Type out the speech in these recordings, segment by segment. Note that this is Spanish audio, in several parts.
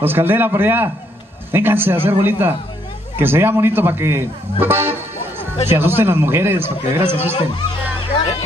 Los Caldera por allá. Vénganse a hacer bolita. Que se vea bonito para que se asusten las mujeres, para que de veras se asusten.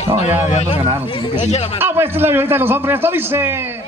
No, ya, ya nos sí. Ah, pues esta es la violeta de los hombres. Esto dice.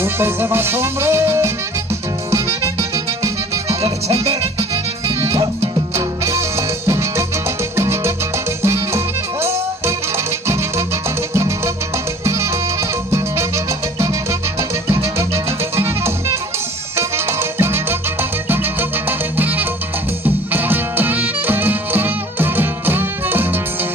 Usted más hombre.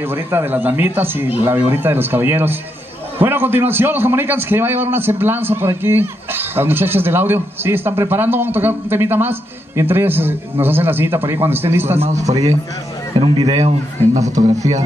Viborita de las damitas y la viborita de los caballeros. Bueno, a continuación nos comunican que va a llevar una semblanza por aquí. Las muchachas del audio, sí, están preparando, vamos a tocar un temita más. Mientras ellas eh, nos hacen la cita por ahí cuando estén listas. Por ahí en un video, en una fotografía.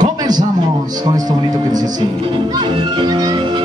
Comenzamos con esto bonito que dice así.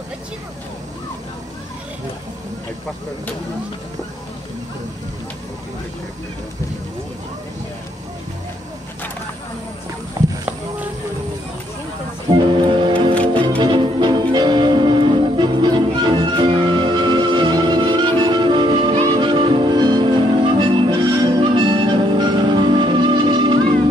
I'm de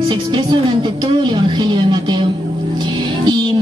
Se, expresa durante todo el Evangelio de Mateo. Y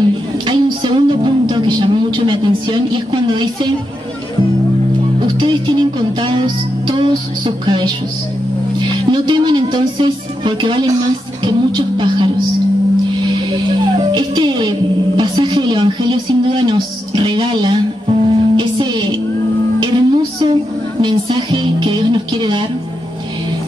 hay un segundo punto que llamó mucho mi atención y es cuando dice, ustedes tienen contados todos sus cabellos. No teman entonces porque valen más que muchos pájaros. Este pasaje del Evangelio sin duda nos regala ese hermoso mensaje que Dios nos quiere dar,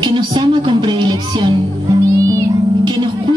que nos ama con predilección,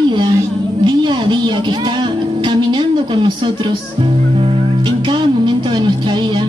día a día, que está caminando con nosotros en cada momento de nuestra vida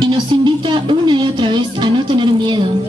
y nos invita una y otra vez a no tener miedo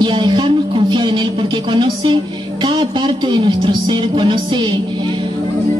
y a dejarnos confiar en Él porque conoce cada parte de nuestro ser, conoce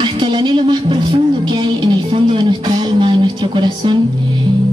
hasta el anhelo más profundo que hay en el fondo de nuestra alma, de nuestro corazón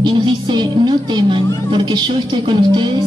y nos dice, no teman porque yo estoy con ustedes,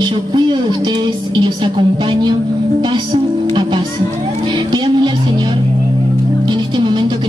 yo cuido de ustedes y los acompaño paso a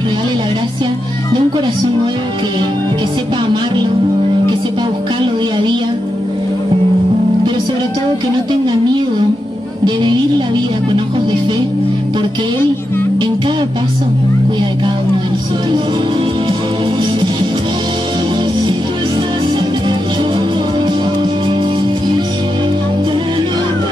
regale la gracia de un corazón nuevo que, que sepa amarlo, que sepa buscarlo día a día, pero sobre todo que no tenga miedo de vivir la vida con ojos de fe, porque Él en cada paso cuida de cada uno de nosotros.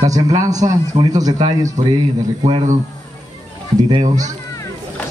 La semblanza, bonitos detalles por ahí de recuerdo, videos.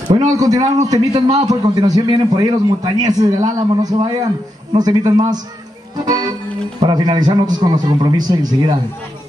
Bueno, al continuar unos temitas más, a continuación vienen por ahí los montañeses del Álamo, no se vayan, unos temitas más para finalizar nosotros con nuestro compromiso y enseguida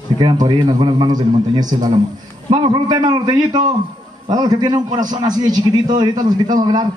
se quedan por ahí en las buenas manos del montañés del Álamo. Vamos con un tema norteñito, para los que tienen un corazón así de chiquitito, ahorita los invitamos a bailar.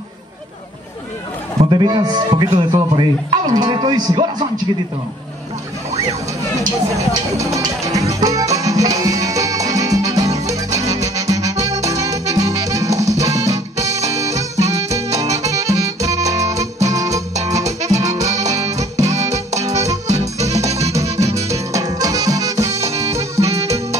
Con temitas, poquito de todo por ahí. Vamos, con esto dice, corazón chiquitito.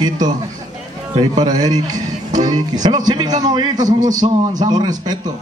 El por ahí para Eric. Eric Se los chimitas moviditos, un gusto, avanzamos. respeto.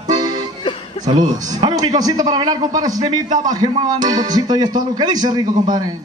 Saludos. Algo picosito para bailar, compadre, ese temita, bajen, muevan un botecito y esto, algo que dice rico, compadre.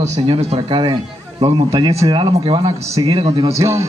Los señores por acá de los montañeses del Álamo que van a seguir a continuación.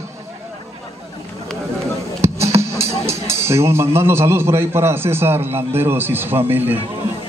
Seguimos mandando saludos por ahí para César Landeros y su familia.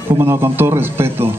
Como no, con todo respeto.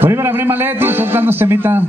Por ahí va la prima Leti, tocando este temita.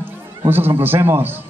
Nosotros complacemos.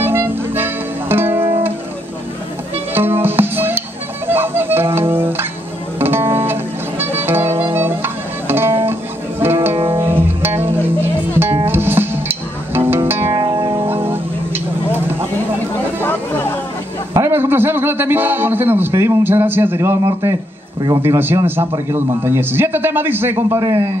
Muchas gracias, Derivado Norte, Porque a continuación están por aquí los montañeses. Y este tema dice, compadre.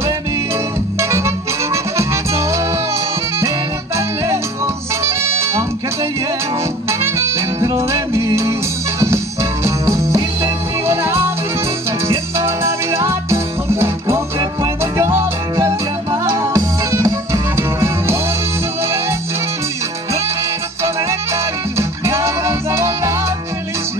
De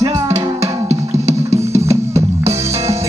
gracias.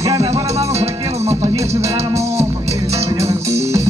Quedan las buenas manos por aquí a los montañeses del Álamo, porque señores,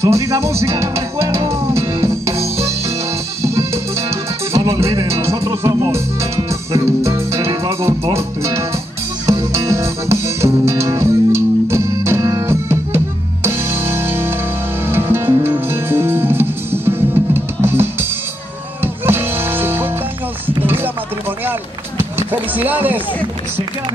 su música, les recuerdo. No lo olviden, nosotros somos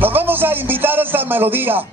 Nos vamos a invitar a esta melodía.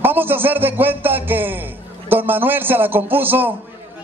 Vamos a hacer de cuenta que don Manuel se la compuso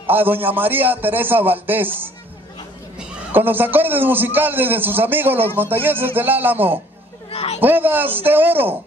a doña María Teresa Valdés. Con los acordes musicales de sus amigos los montañeses del Álamo. Bodas de oro.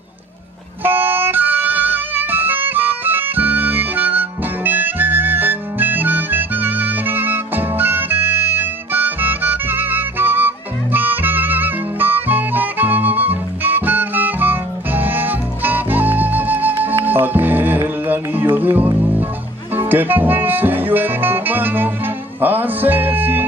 Aquel anillo de oro que puse yo en tu mano hace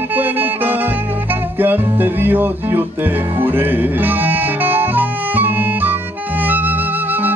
50 años que ante Dios yo te juré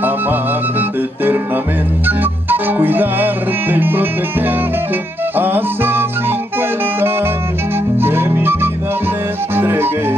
amarte eternamente, cuidarte y protegerte hace 50 años que mi vida te entregué.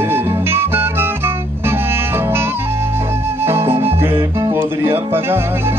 ¿Con qué podría pagarte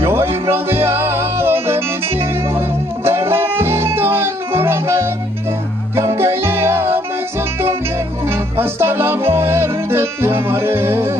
Y hoy rodeado de mis hijos, te repito el juramento, que aunque ya me siento viejo, hasta la muerte te amaré.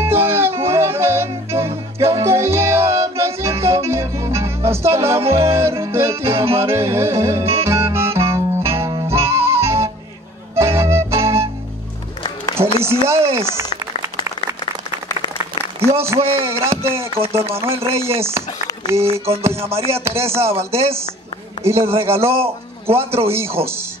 Y les regaló cuatro hijos.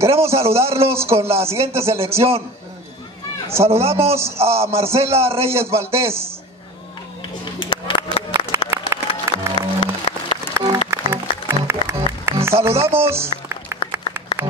Queremos saludarlos con la siguiente selección. Saludamos a Marcela Reyes Valdés. Saludamos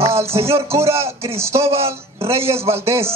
al señor cura Cristóbal Reyes Valdés.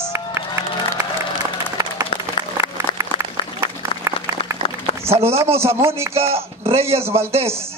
Saludamos a Mónica Reyes Valdés.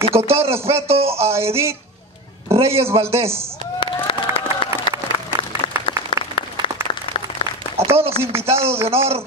Y con todo respeto a Edith Reyes Valdés. A todos los invitados de honor,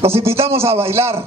los invitamos a bailar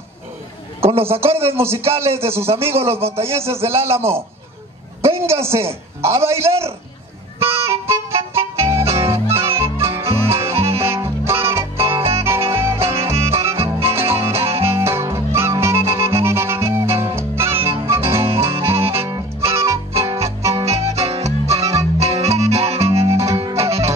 con los acordes musicales de sus amigos los montañeses del Álamo. Véngase a bailar.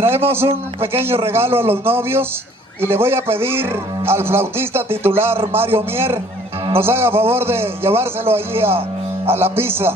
Traemos un pequeño regalo a los novios y le voy a pedir al flautista titular Mario Mier nos haga favor de llevárselo allí a, a la pista.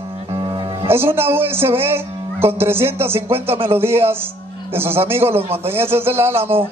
Es una USB con 350 melodías de sus amigos los montañeses del Álamo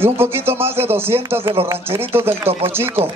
y un poquito más de 200 de los rancheritos del Topo Chico.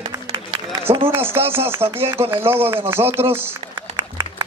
Son unas tazas también con el logo de nosotros.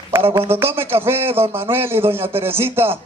Para cuando tome café, don Manuel y doña Teresita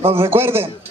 nos recuerden.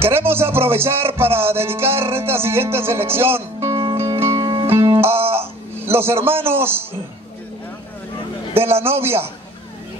Queremos aprovechar para dedicar esta siguiente selección a los hermanos de la novia.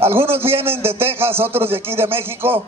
Algunos vienen de Texas, otros de aquí de México.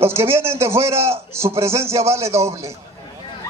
Los que vienen de fuera, su presencia vale doble.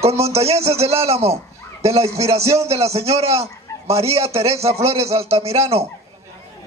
Con Montañeses del Álamo, de la inspiración de la señora María Teresa Flores Altamirano.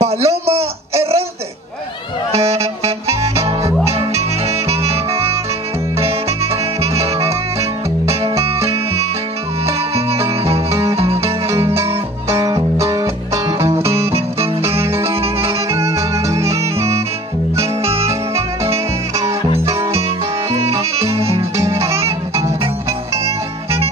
Paloma Errante.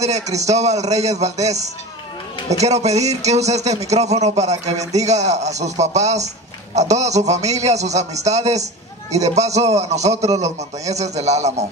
padre Cristóbal Reyes Valdés. Le quiero pedir que use este micrófono para que bendiga a sus papás, a toda su familia, a sus amistades y de paso a nosotros los montañeses del Álamo.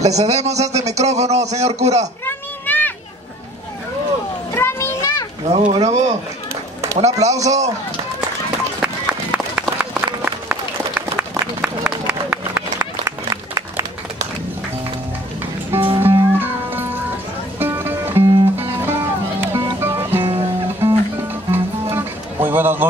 Le cedemos este micrófono, señor cura. ¡Romina! ¡Romina! ¡Bravo, bravo! ¡Un aplauso!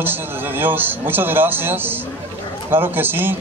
Noches desde Dios. Muchas gracias. Claro que sí.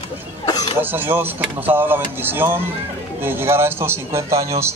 Gracias a Dios que nos ha dado la bendición de llegar a estos 50 años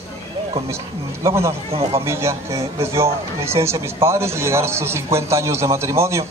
con mis, la buena como familia que les dio licencia a mis padres de llegar a estos 50 años de matrimonio.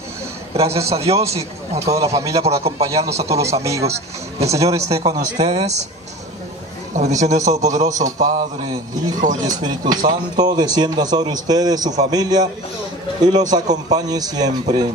Gracias a Dios y a toda la familia por acompañarnos, a todos los amigos. El Señor esté con ustedes. La bendición de Dios Todopoderoso, Padre, Hijo y Espíritu Santo, descienda sobre ustedes, su familia, y los acompañe siempre.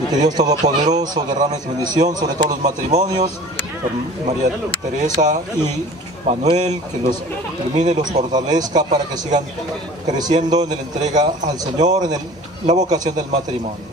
Y que Dios Todopoderoso derrame su bendición sobre todos los matrimonios, María Teresa y Manuel, que los ilumine y los fortalezca para que sigan creciendo en la entrega al Señor, en el- la vocación del matrimonio.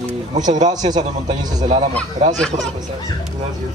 Y muchas gracias a los montañeses del Álamo. Gracias por su presencia. Gracias.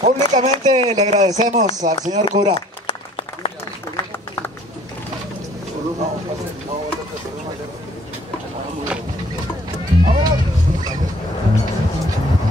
Públicamente le agradecemos al señor cura.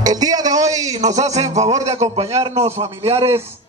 El día de hoy nos hacen favor de acompañarnos familiares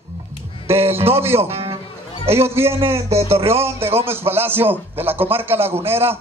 del novio. Ellos vienen de Torreón, de Gómez Palacio, de la comarca lagunera.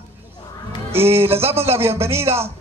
Y les damos la bienvenida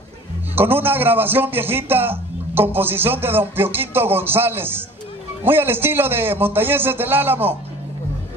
con una grabación viejita, composición de don Pioquito González, muy al estilo de Montañeses del Álamo,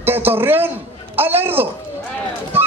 de Torreón a Yeah.